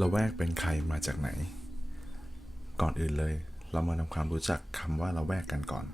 ละแวกเป็นใครมาจากไหน ก่อนอื่นเลย เรามาทำความรู้จักคำว่าละแวกกันก่อน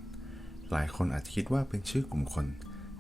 หลายคนอาจจะคิดว่าเป็นชื่อกลุ่มคน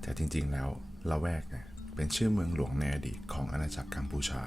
แต่จริงๆแล้วละแวกเนี่ยเป็นชื่อเมืองหลวงในอดีตของอาณาจักรกัมพูชา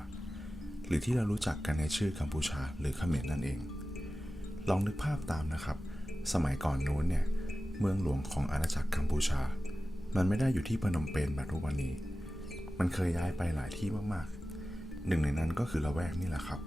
หรือที่เรารู้จักกันในชื่อกัมพูชาหรือเขมรนั่นเอง ลองนึกภาพตามนะครับ สมัยก่อนนู้นเนี่ยเมืองหลวงของอาณาจักรกัมพูชา มันไม่ได้อยู่ที่พนมเปญแบบทุกวันนี้ มันเคยย้ายไปหลายที่มากๆ หนึ่งในนั้นก็คือละแวกนี่แหละครับ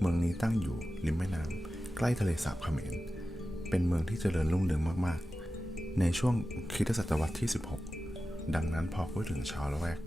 เมืองนี้ตั้งอยู่ริมแม่น้ำใกล้ทะเลสาบเขมร เป็นเมืองที่เจริญรุ่งเรืองมากๆ ในช่วงคริสตศตวรรษที่ 16 ดังนั้นพอพูดถึงชาวละแวก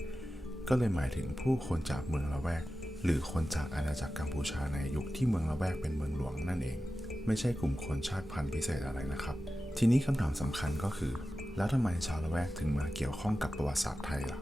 ก็เลยหมายถึงผู้คนจากเมืองละแวก หรือคนจากอาณาจักรกัมพูชาในยุคที่เมืองละแวกเป็นเมืองหลวงนั่นเอง ไม่ใช่กลุ่มคนชาติพันธุ์พิเศษอะไรนะครับ ทีนี้คำถามสำคัญก็คือ แล้วทำไมชาวละแวกถึงมาเกี่ยวข้องกับประวัติศาสตร์ไทยล่ะ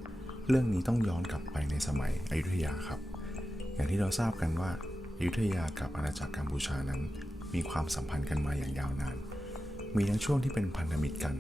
เรื่องนี้ต้องย้อนกลับไปในสมัยอยุธยาครับ อย่างที่เราทราบกันว่าอยุธยากับอาณาจักรกัมพูชานั้น มีความสัมพันธ์กันมาอย่างยาวนาน มีทั้งช่วงที่เป็นพันธมิตรกัน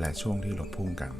และช่วงที่ลบพุ่งกัน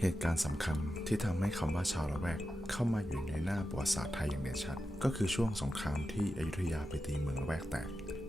เหตุการณ์สำคัญที่ทำให้คำว่าชาวละแวกเข้ามาอยู่ในหน้าประวัติศาสตร์ไทยอย่างเด่นชัด ก็คือช่วงสงครามที่อยุธยาไปตีเมืองละแวกแตก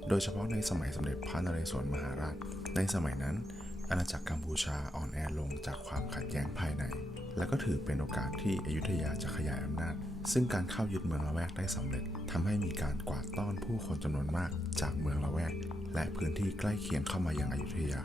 โดยเฉพาะในสมัยสมเด็จพระนเรศวรมหาราช ในสมัยนั้น อาณาจักรกัมพูชาอ่อนแอลงจากความขัดแย้งภายใน และก็ถือเป็นโอกาสที่อยุธยาจะขยายอำนาจ ซึ่งการเข้ายึดเมืองละแวกได้สำเร็จทำให้มีการกวาดต้อนผู้คนจำนวนมากจากเมืองละแวก และพื้นที่ใกล้เคียงเข้ามายังอยุธยา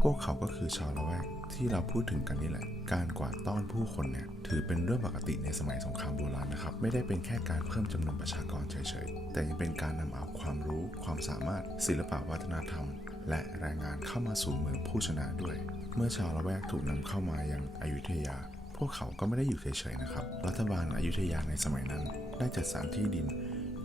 พวกเขาก็คือชาวละแวกที่เราพูดถึงกันนี่แหละ การกวาดต้อนผู้คนเนี่ยถือเป็นเรื่องปกติในสมัยสงครามโบราณนะครับ ไม่ได้เป็นแค่การเพิ่มจำนวนประชากรเฉยๆ แต่ยังเป็นการนำเอาความรู้ ความสามารถ ศิลปวัฒนธรรม และแรงงานเข้ามาสู่เมืองผู้ชนะด้วย เมื่อชาวละแวกถูกนำเข้ามายังอยุธยา พวกเขาก็ไม่ได้อยู่เฉยๆนะครับ รัฐบาลอยุธยาในสมัยนั้น ได้จัดสรรที่ดิน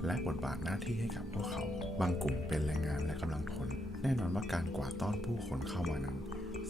และบทบาทหน้าที่ให้กับพวกเขา บางกลุ่มเป็นแรงงานและกำลังพล แน่นอนว่าการกวาดต้อนผู้คนเข้ามานั้น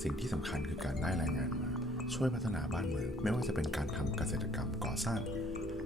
สิ่งที่สำคัญคือการได้แรงงานมา ช่วยพัฒนาบ้านเมือง ไม่ว่าจะเป็นการทำเกษตรกรรมก่อสร้าง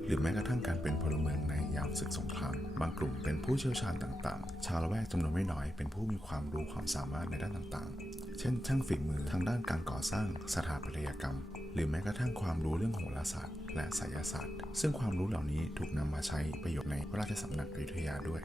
หรือแม้กระทั่งการเป็นพลเมืองในยามศึกสงคราม บางกลุ่มเป็นผู้เชี่ยวชาญต่างๆ ชาวละแวกจำนวนไม่น้อยเป็นผู้มีความรู้ความสามารถในด้านต่างๆ เช่น ช่างฝีมือทางด้านการก่อสร้าง สถาปัตยกรรม หรือแม้กระทั่งความรู้เรื่องโหราศาสตร์ และไสยศาสตร์ ซึ่งความรู้เหล่านี้ถูกนำมาใช้ประโยชน์ในพระราชสำนักอยุธยาด้วย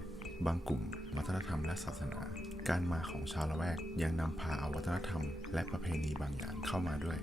บางกลุ่ม วัฒนธรรมและศาสนา การมาของชาวละแวกยังนำพาเอาวัฒนธรรม และประเพณีบางอย่างเข้ามาด้วย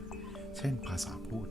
เช่น ภาษาพูด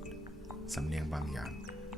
สำเนียงบางอย่าง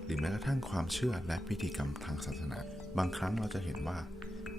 หรือแม้กระทั่งความเชื่อและพิธีกรรมทางศาสนา บางครั้งเราจะเห็นว่า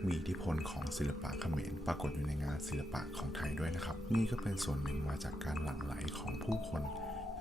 มีอิทธิพลของศิลปะเขมรปรากฏอยู่ในงานศิลปะของไทยด้วยนะครับ นี่ก็เป็นส่วนหนึ่งมาจากการหลั่งไหลของผู้คน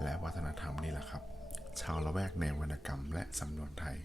และวัฒนธรรมนี่แหละครับ ชาวละแวกในวรรณกรรมและสำนวนไทย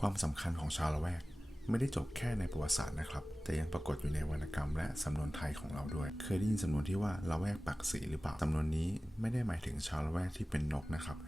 ความสำคัญของชาวละแวก ไม่ได้จบแค่ในประวัติศาสตร์นะครับ แต่ยังปรากฏอยู่ในวรรณกรรมและสำนวนไทยของเราด้วย เคยได้ยินสำนวนที่ว่าละแวกปักสีหรือเปล่าสำนวนนี้ไม่ได้หมายถึงชาวละแวกที่เป็นนกนะครับ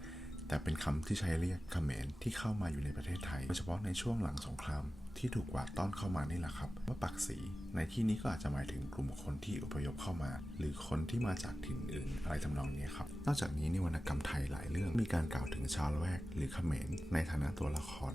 แต่เป็นคำที่ใช้เรียกเขมรที่เข้ามาอยู่ในประเทศไทยโดยเฉพาะในช่วงหลังสงครามที่ถูกกวาดต้อนเข้ามานี่แหละครับ ว่าปักสีในที่นี้ก็อาจจะหมายถึงกลุ่มคนที่อพยพเข้ามา หรือคนที่มาจากถิ่นอื่น อะไรทำนองนี้ครับ นอกจากนี้ในวรรณกรรมไทยหลายเรื่องมีการกล่าวถึงชาวละแวก หรือเขมรในฐานะตัวละคร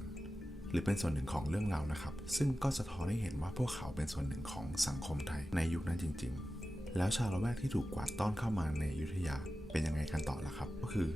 หรือเป็นส่วนหนึ่งของเรื่องราวนะครับ ซึ่งก็สะท้อนให้เห็นว่าพวกเขาเป็นส่วนหนึ่งของสังคมไทยในยุคนั้นจริง ๆ แล้วชาวละแวกที่ถูกกวาดต้อนเข้ามาในยุทธยาเป็นยังไงกันต่อล่ะครับ ก็คือ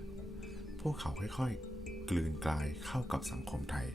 วกเขาค่อยๆ กลืนกลายเข้ากับสังคมไทย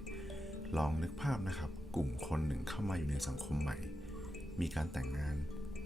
ลองนึกภาพนะครับ กลุ่มคนหนึ่งเข้ามาอยู่ในสังคมใหม่ มีการแต่งงาน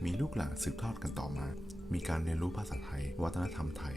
มีลูกหลานสืบทอดกันต่อมา มีการเรียนรู้ภาษาไทย วัฒนธรรมไทย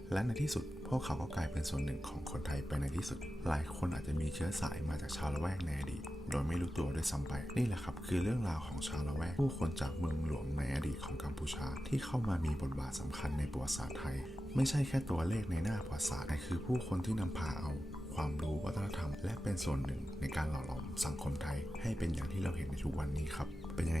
และในที่สุด พวกเขาก็กลายเป็นส่วนหนึ่งของคนไทยไปในที่สุด หลายคนอาจจะมีเชื้อสายมาจากชาวละแวกในอดีต โดยไม่รู้ตัวด้วยซ้ำไป นี่แหละครับคือเรื่องราวของชาวละแวกผู้คนจากเมืองหลวงในอดีตของกัมพูชา ที่เข้ามามีบทบาทสำคัญในประวัติศาสตร์ไทย ไม่ใช่แค่ตัวเลขในหน้าประวัติศาสตร์แต่คือผู้คนที่นำพาเอาความรู้วัฒนธรรม และเป็นส่วนหนึ่งในการหล่อหลอมสังคมไทย ให้เป็นอย่างที่เราเห็นในทุกวันนี้ครับ เป็นยังไง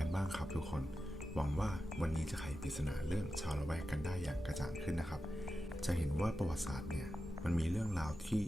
กันบ้างครับทุกคน หวังว่าวันนี้จะไขปริศนาเรื่องชาวละแวกกันได้อย่างกระจ่างขึ้นนะครับ จะเห็นว่าประวัติศาสตร์เนี่ยมันมีเรื่องราวที่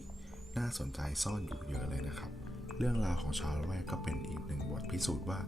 น่าสนใจซ่อนอยู่เยอะเลยนะครับ เรื่องราวของชาวละแวกก็เป็นอีกหนึ่งบทพิสูจน์ว่า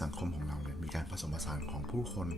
สังคมของเราเนี่ยมีการผสมผสานของผู้คน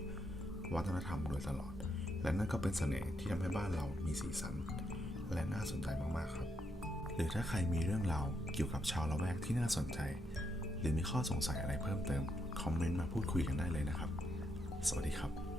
วัฒนธรรมโดยตลอด และนั่นก็เป็นเสน่ห์ที่ทำให้บ้านเรามีสีสัน และน่าสนใจมากๆครับ หรือถ้าใครมีเรื่องราวเกี่ยวกับชาวละแวกที่น่าสนใจ หรือมีข้อสงสัยอะไรเพิ่มเติมคอมเมนต์มาพูดคุยกันได้เลยนะครับ สวัสดีครับ